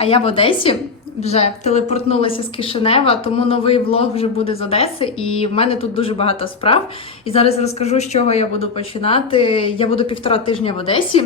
А я в Одесі вже телепортнулася з Кишинева, тому новий влог вже буде з Одеси, і в мене тут дуже багато справ. І зараз розкажу, з чого я буду починати. Я буду півтора тижня в Одесі.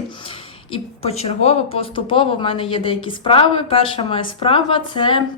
І почергово, поступово в мене є деякі справи. Перша моя справа це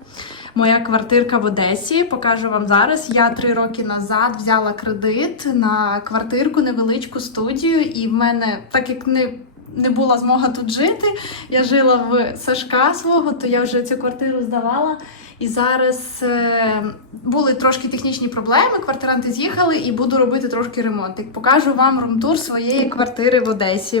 моя квартирка в Одесі. Покажу вам зараз. Я три роки назад взяла кредит на квартирку, невеличку студію, і в мене, так як не не була змога тут жити. Я жила в Сашка свого, то я вже цю квартиру здавала. І зараз е, були трошки технічні проблеми. Квартиранти з'їхали і буду робити трошки ремонт. Покажу вам румтур своєї квартири в Одесі.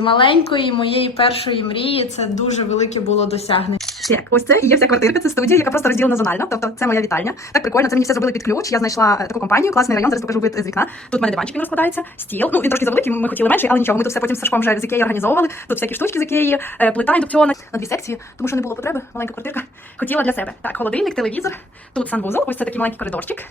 Маленької моєї першої мрії. Це дуже велике було досягнення. Так, ось це і є вся квартирка. Це студія, яка просто розділена зонально. Тобто це моя вітальня. Так прикольно. Це мені все зробили під ключ. Я знайшла е, таку компанію, класний район. Зараз покажу вид з вікна. Тут в мене диванчик він розкладається, стіл. Ну він трошки завеликий. Ми хотіли менший, але нічого. Ми тут все потім з Сашком вже з Ікеї організовували. Тут всякі штучки з Ікеї, е, плита індукціонна на дві секції, тому що не було потреби. Маленька квартирка. Хотіла для себе. Так, холодильник, телевізор. Тут санвузол. Ось це такий маленький коридорчик.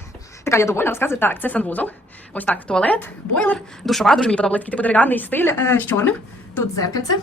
Така я довольна. Розказую. Так, це санвузол. Ось так, туалет, бойлер, душова. Дуже мені подобається такий типу дерев'яний стиль е, з чорним. Тут зеркальце.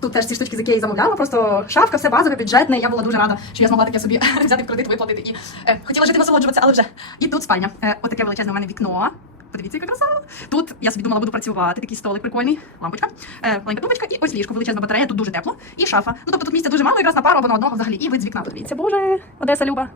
Тут теж ці штучки з Ікеї замовляла, просто шафка, все базове, бюджетне. Я була дуже рада, що я змогла таке собі взяти в кредит, виплатити і е, хотіла жити насолоджуватися, але вже. І тут спальня. Е, отаке величезне у мене вікно. Подивіться, яка краса. Тут я собі думала, буду працювати. Такий столик прикольний, лампочка, е, маленька тумбочка і ось ліжко, величезна батарея, тут дуже тепло. І шафа. Ну тобто тут місця дуже мало, якраз на пару або на одного взагалі. І вид з вікна. Подивіться, боже, Одеса Люба.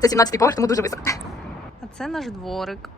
Це 17-й поверх, тому дуже високо. А це наш дворик.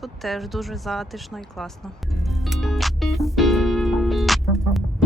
Тут теж дуже затишно і класно. Thank you.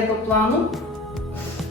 Йде по плану.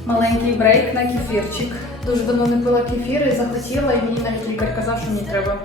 Маленький брейк на кефірчик. Дуже давно не пила кефір і захотіла, і мені навіть лікар казав, що мені треба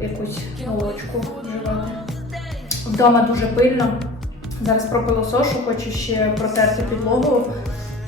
якусь молочку вживати. Вдома дуже пильно. Зараз пропилосошу, хочу ще протерти підлогу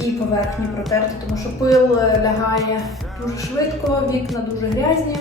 і поверхні протерти, тому що пил е, лягає дуже швидко, вікна дуже грязні.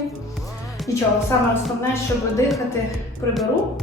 Нічого, саме основне, щоб дихати, приберу.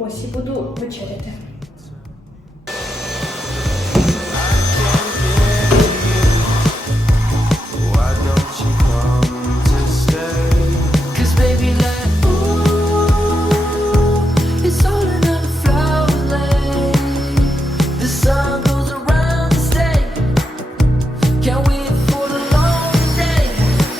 Ось і буду вечеряти.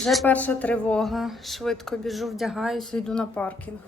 Вже перша тривога. Швидко біжу, вдягаюся, йду на паркінг.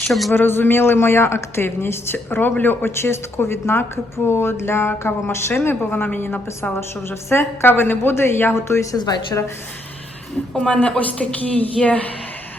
Щоб ви розуміли моя активність, роблю очистку від накипу для кавомашини, бо вона мені написала, що вже все, кави не буде, і я готуюся з вечора. У мене ось такий є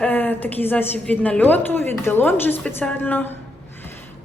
е, такий засіб від нальоту, від Делонджі спеціально.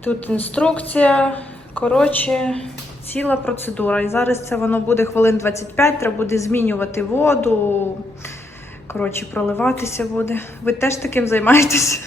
Тут інструкція. Коротше, ціла процедура. І зараз це воно буде хвилин 25, треба буде змінювати воду. Коротше, проливатися буде. Ви теж таким займаєтесь?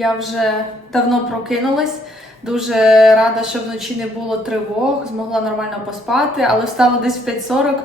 Я вже давно прокинулась. Дуже рада, що вночі не було тривог, змогла нормально поспати, але встала десь в 5.40,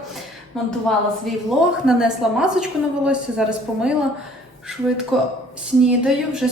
монтувала свій влог, нанесла масочку на волосся, зараз помила. Швидко снідаю, вже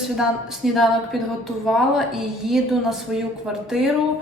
сніданок підготувала і їду на свою квартиру.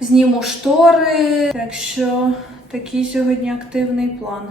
Зніму штори. Так що такий сьогодні активний план.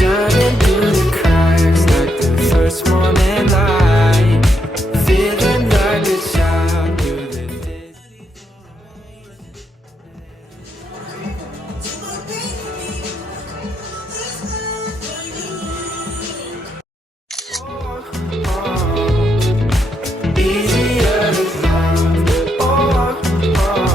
you first morning light.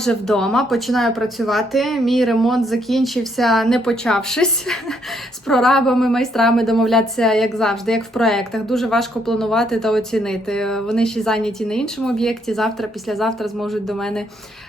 Вже вдома, починаю працювати. Мій ремонт закінчився, не почавшись. З прорабами, майстрами домовлятися, як завжди, як в проектах. Дуже важко планувати та оцінити. Вони ще зайняті на іншому об'єкті. Завтра, післязавтра зможуть до мене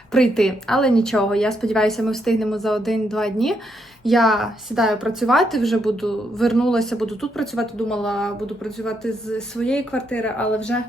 прийти. Але нічого, я сподіваюся, ми встигнемо за один-два дні. Я сідаю працювати, вже буду вернулася, буду тут працювати. Думала, буду працювати з своєї квартири, але вже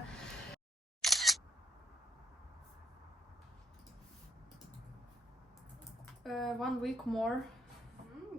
one week more.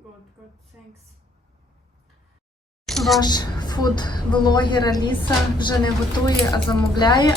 Good, good, thanks. Ваш фуд-блогер Аліса вже не готує, а замовляє.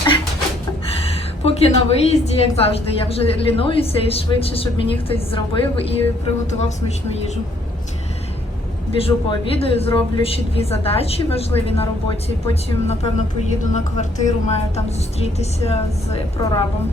Поки на виїзді, як завжди, я вже лінуюся і швидше, щоб мені хтось зробив і приготував смачну їжу. Біжу по обіду, зроблю ще дві задачі важливі на роботі, і потім, напевно, поїду на квартиру, маю там зустрітися з прорабом.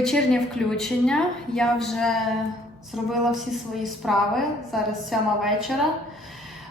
Вечірнє включення. Я вже зробила всі свої справи. Зараз сьома вечора.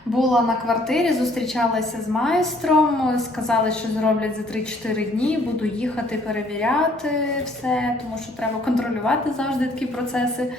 Була на квартирі, зустрічалася з майстром. Сказали, що зроблять за 3-4 дні. Буду їхати перевіряти все, тому що треба контролювати завжди такі процеси.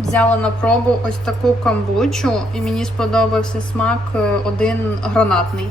Взяла на пробу ось таку камбучу, і мені сподобався смак е, один гранатний.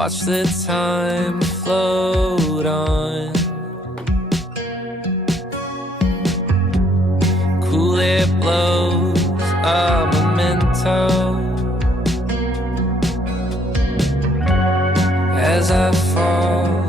Watch the time float on. Cool it blows a memento. As I fall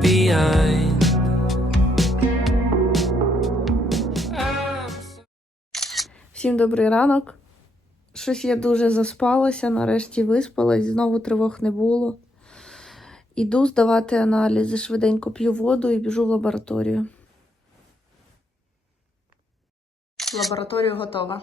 behind. I'm Всім добрий ранок. Щось я дуже заспалася, нарешті виспалась, знову тривог не було. Іду здавати аналізи, швиденько п'ю воду і біжу в лабораторію. Лабораторія готова.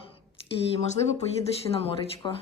І, можливо, поїду ще на моречко.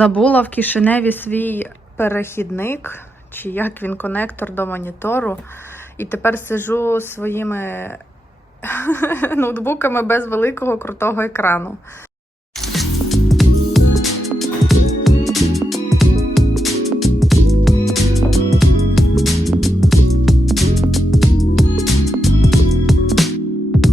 Забула в Кишиневі свій перехідник, чи як він конектор до монітору. І тепер сижу своїми ноутбуками без великого крутого екрану.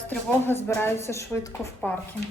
Почалась тривога, збираюся швидко в паркінг.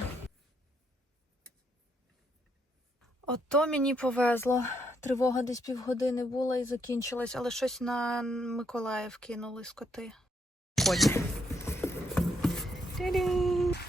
Ото мені повезло. Тривога десь півгодини була і закінчилась, але щось на Миколаїв кинули скоти.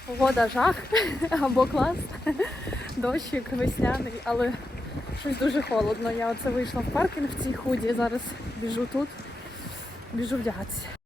Погода жах або клас. Дощик весняний, але щось дуже холодно. Я оце вийшла в паркінг в цій худі. Зараз біжу тут, біжу вдягатися.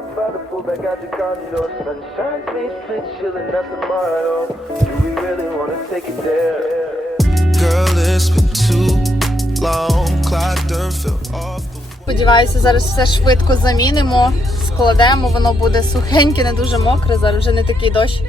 Much time about to back out the garden condo. Sunshine, face fit, chilling at the motto. Do we really wanna take it there? Girl, it's been too long. Clock done fell off Сподіваюся, зараз все швидко замінимо, складемо, воно буде сухеньке, не дуже мокре. Зараз вже не такий дощ.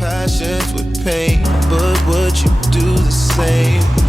Passions with pain, but would you do the same?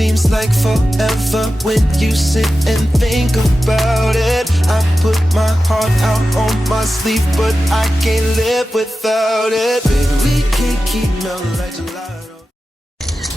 Seems like forever when you sit and think about it. I put my heart out on my sleeve, but I can't live without it. Baby, we can't keep gelato.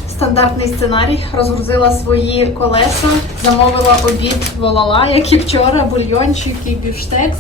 Стандартний сценарій. Розгрузила свої колеса, замовила обід волала, як і вчора, бульйончик і бюштекс.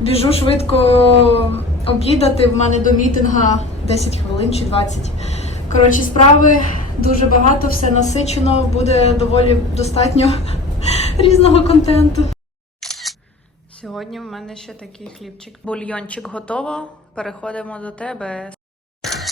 Біжу швидко обідати. В мене до мітинга 10 хвилин чи 20. Коротше, справи дуже багато, все насичено, буде доволі достатньо різного контенту. Сьогодні в мене ще такий хлібчик. Бульйончик готово. Переходимо до тебе.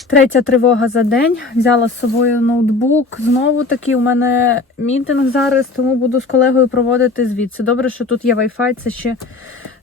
Третя тривога за день. Взяла з собою ноутбук. Знову таки, у мене мітинг зараз, тому буду з колегою проводити звідси. Добре, що тут є Wi-Fi, це ще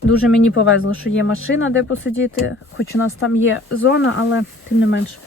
дуже мені повезло, що є машина, де посидіти. Хоч у нас там є зона, але тим не менш.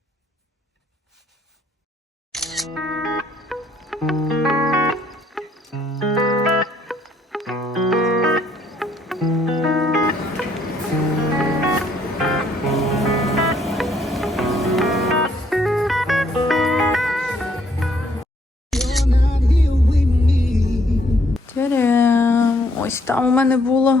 Ось там у мене було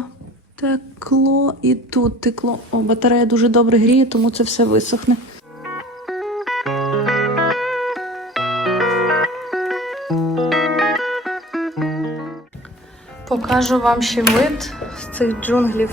текло і тут текло. О, батарея дуже добре гріє, тому це все висохне. Покажу вам ще вид з цих джунглів.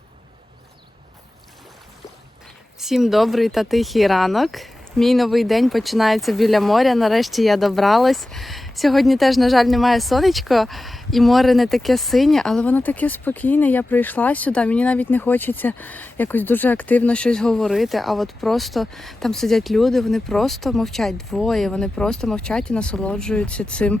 Всім добрий та тихий ранок. Мій новий день починається біля моря. Нарешті я добралась. Сьогодні теж, на жаль, немає сонечка, і море не таке синє, але воно таке спокійне. Я прийшла сюди. Мені навіть не хочеться якось дуже активно щось говорити. А от просто там сидять люди, вони просто мовчать двоє, вони просто мовчать і насолоджуються цим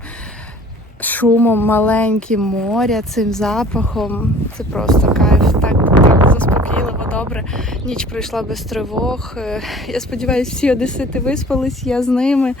шумом маленьким моря, цим запахом. Це просто кайф. Так заспокійливо, добре. Ніч пройшла без тривог. Е, Я сподіваюся, всі одесити виспались, я з ними.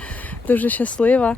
Дуже щаслива.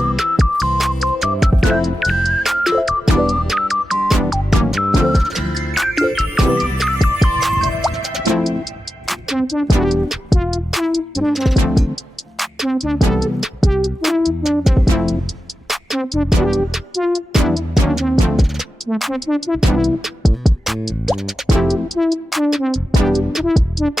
Thank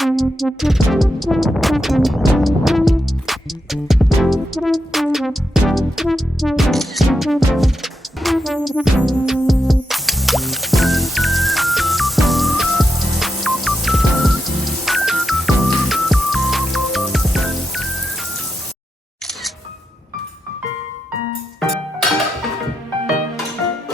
you.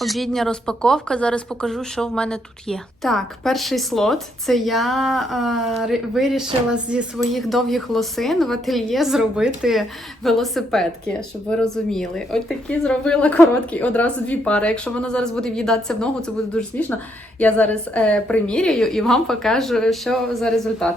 Обідня розпаковка. Зараз покажу, що в мене тут є. Так, перший слот це я е, вирішила зі своїх довгих лосин в ательє зробити велосипедки, щоб ви розуміли. От такі зробила короткі, одразу дві пари. Якщо воно зараз буде в'їдатися в ногу, це буде дуже смішно. Я зараз е, приміряю і вам покажу, що за результат.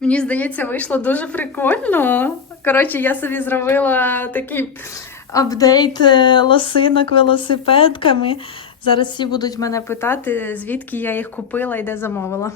Мені здається, вийшло дуже прикольно. Коротше, я собі зробила такий апдейт е, лосинок велосипедками. Зараз всі будуть мене питати, звідки я їх купила і де замовила.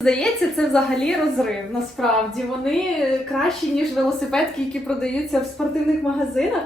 Здається, це взагалі розрив. Насправді вони кращі, ніж велосипедки, які продаються в спортивних магазинах.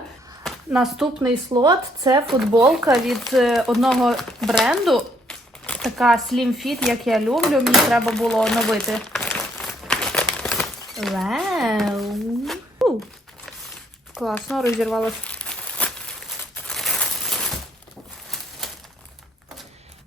Наступний слот це футболка від е, одного бренду. Така Slim Fit, як я люблю. Мені треба було оновити. Вау! Класно, розірвалась.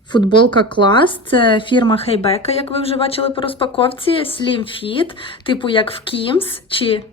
Футболка клас, це фірма Хейбека, як ви вже бачили по розпаковці. Slim Fit, типу як в Kims, чи,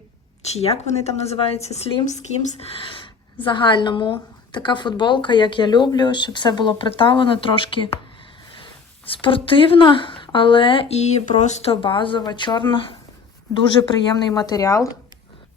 чи як вони там називаються? Slim. В загальному така футболка, як я люблю, щоб все було приталено, трошки спортивна, але і просто базова, чорна. Дуже приємний матеріал.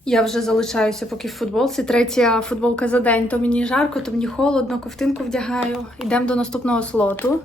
Я вже залишаюся поки в футболці. Третя футболка за день. То мені жарко, то мені холодно, ковтинку вдягаю. Йдемо до наступного слоту.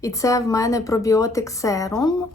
І це в мене пробіотик серум.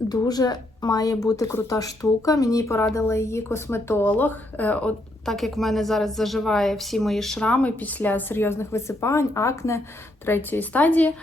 Дуже має бути крута штука. Мені порадила її косметолог. Е, От так як в мене зараз заживає всі мої шрами після серйозних висипань, акне третьої стадії.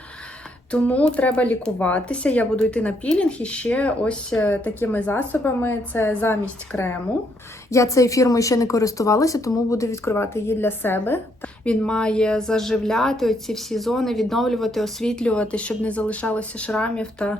Тому треба лікуватися. Я буду йти на пілінг і ще ось е, такими засобами. Це замість крему. Я цією фірмою ще не користувалася, тому буду відкривати її для себе. Він має заживляти оці всі зони, відновлювати, освітлювати, щоб не залишалося шрамів та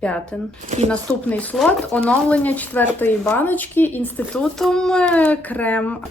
п'ятин. І наступний слот оновлення четвертої баночки інститутом е, крем.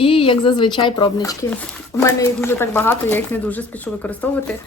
І, як зазвичай, пробнички. У мене їх вже так багато, я їх не дуже спішу використовувати.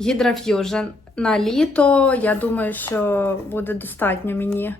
Fusion. На літо, я думаю, що буде достатньо мені.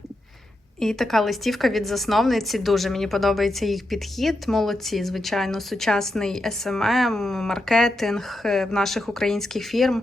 І така листівка від засновниці. Дуже мені подобається їх підхід. Молодці, звичайно, сучасний SMM, маркетинг е, в наших українських фірм.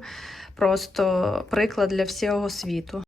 Просто приклад для всього світу.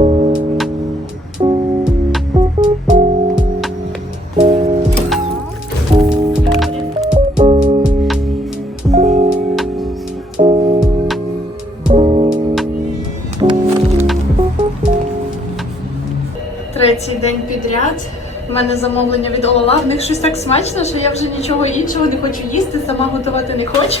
Замовлення від Олала. В них щось так смачно, що я вже нічого іншого не хочу їсти, сама готувати не хочу.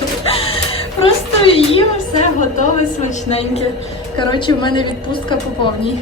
Просто їм все готове, смачненьке. Коротше, в мене відпустка по повній.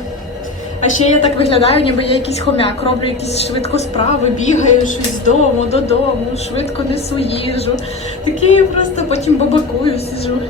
А ще я так виглядаю, ніби я якийсь хомяк, роблю якісь швидко справи, бігаю щось з дому додому, швидко несу їжу. Такі просто потім бабакую сижу.